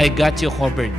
I got you covered.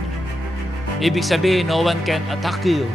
Ibig sabihin, no one can attack you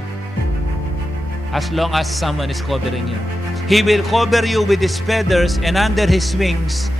as long as someone is covering you. He will cover you with his feathers, and under his wings,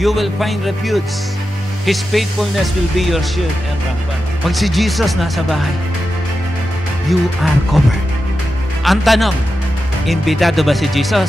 you will find refuge. His faithfulness will be your shield and rampart. Pag si Jesus nasa bahay, you are covered. Ang tanong, imbitado ba si Jesus?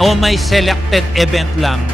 O may selected event lang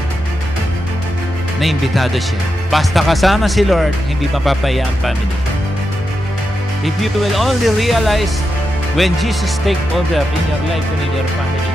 na imbitado siya? Basta kasama si Lord, hindi mapapaya ang family. If you will only realize when Jesus take over in your life and in your family,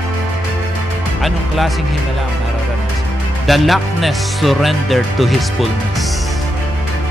anong klaseng himala ang mararanasan? The lackness surrendered to His fullness.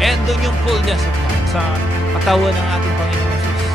And doon yung fullness sa katawan ng ating Panginoon Jesus.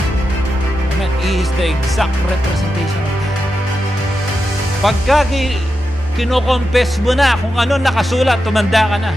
Amen. He is the exact representation of God. Pagka ki- kinokompes mo na kung ano nakasulat, tumanda ka na.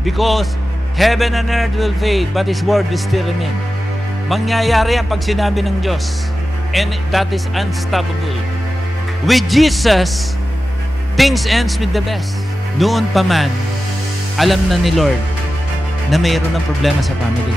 Because heaven and earth will fade, but His word will still remain. Mangyayari yan pag sinabi ng Diyos. And that is unstoppable. With Jesus, things ends with the best. Noon pa man, alam na ni Lord na mayroon ng problema sa family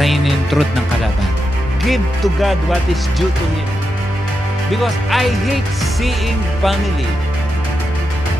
na inintruth ng kalaban. Give to God what is due to Him. Because I hate seeing family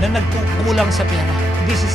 na nagkukulang sa pera. This is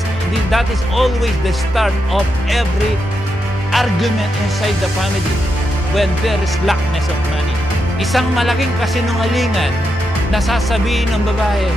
that is always the start of every argument inside the family when there is lackness of money. Isang malaking kasinungalingan na sasabihin ng babae,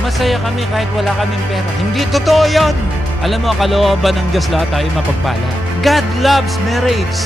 masaya kami kahit wala kaming pera. Hindi totoo yun! Alam mo, kalooban ng Diyos lahat tayo mapagpala. God loves marriage.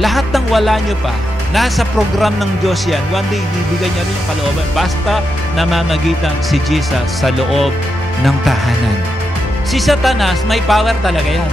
Lahat ng wala nyo pa, nasa program ng Diyos yan. One day, bibigyan niya rin yung kalooban. Basta namamagitan si Jesus sa loob ng tahanan. Si Satanas, may power talaga yan.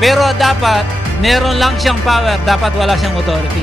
Pero dapat, meron lang siyang power, dapat wala siyang authority.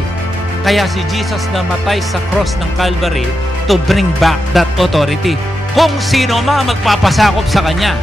Kaya si Jesus namatay sa cross ng Calvary to bring back that authority. Kung sino ma magpapasakop sa kanya.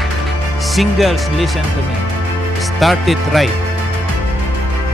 Singles, listen to me. Start it right.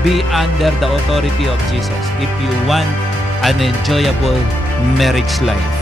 Be under the authority of Jesus if you want an enjoyable marriage life.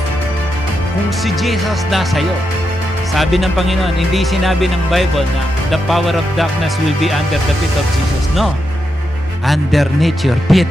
Kung si Jesus nasa iyo, sabi ng Panginoon, hindi sinabi ng Bible na the power of darkness will be under the feet of Jesus. No. Underneath your feet.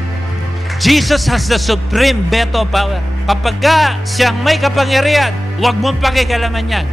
Jesus has the supreme veto power. Kapag ka siyang may kapangyarihan, huwag mong pakikalaman yan.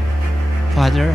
Father,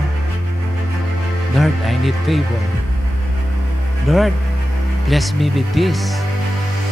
Lord, I need favor. Lord, bless me with this.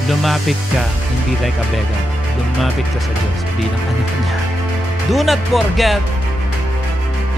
Lumapit ka, hindi like a beggar. Lumapit ka sa Diyos bilang anak niya. Do not forget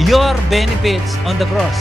your benefits on the cross.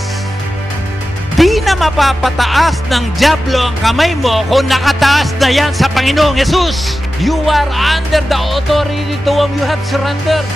Di na mapapataas ng Diablo ang kamay mo kung nakataas na yan sa Panginoong Yesus. You are under the authority to whom you have surrendered.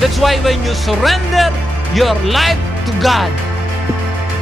That's why when you surrender your life to God,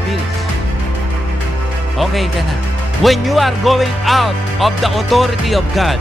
peace. Okay ka na. When you are going out of the authority of God,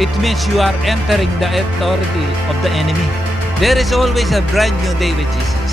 it means you are entering the authority of the enemy. There is always a brand new day with Jesus.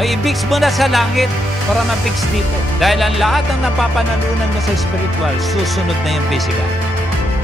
Ay, i-fix mo na sa langit para ma-fix dito. Dahil ang lahat ng napapanalunan mo sa spiritual, susunod na yung physical.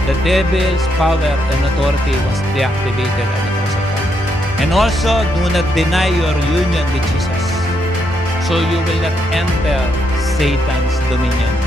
The devil's power and authority was deactivated at the cross of Calvary. And also, do not deny your union with Jesus. So you will not enter Satan's dominion.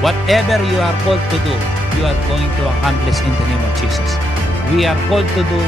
Whatever you are called to do, you are going to accomplish in the name of Jesus. We are called to do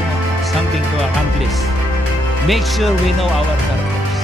something to accomplish. Make sure we know our purpose.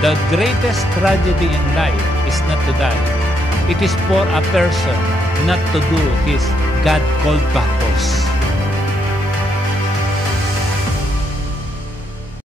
The greatest tragedy in life is not to die. It is for a person not to do his God-called purpose.